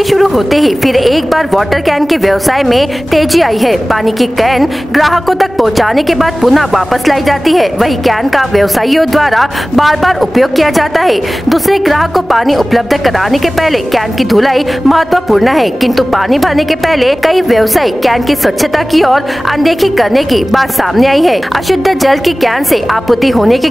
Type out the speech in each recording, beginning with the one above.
होते ही फिर एक बार वाटर कैन के व्यवसाय में तेज़ी आई है। पानी की कैन ग्राहकों तक पहुँचाने के बाद पुनः वापस लाई जाती है। वही कैन का व्यवसायियों द्वारा बार बार उपयोग किया जाता है। दूसरे ग्राहक को पानी उपलब्ध कराने के पहले कैन की धुलाई महत्वपूर्ण है। किंतु पानी भरने के पहले कई व्यवसायी कैन की स्वच्छता की और अनदेखी करने की बात सामने आई है। अशुद्ध जल की कैन से आपूर्ति होने के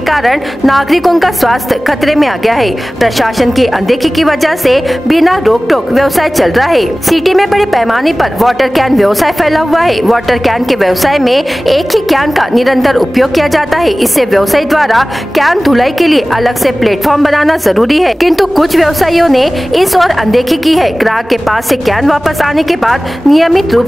कारण नागरिकों का स्वास्थ्य खतरे में आ गया है। प्रशासन की अनदेखी की वजह से बिना रोक टोक व्यवसाय चल रहा है। सिटी में बड़े पैमाने पर वाटर कैन व्यवसाय फैला हुआ है। वाटर कैन के व्यवसाय में एक ही कैन का निरंतर उपयोग किया जाता है। इससे व्यवसाय द्वारा कैन धुलाई के लिए अलग से प्लेटफॉर्म बनाना ज़रूरी है। किंतु कुछ व्यवसायियों ने इस और अनदेखी की है। ग्राहक के पास से कैन वापस आने के बाद नियमित रूप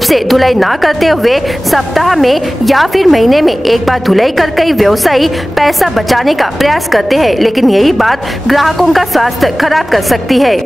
से धुलाई न करते हुए सप्ताह में या फिर महीने में एक बार धुलाई कर कई व्यवसायी पैसा बचाने का प्रयास करते हैं। लेकिन यही बात ग्राहकों का स्वास्थ्य खराब कर सकती है।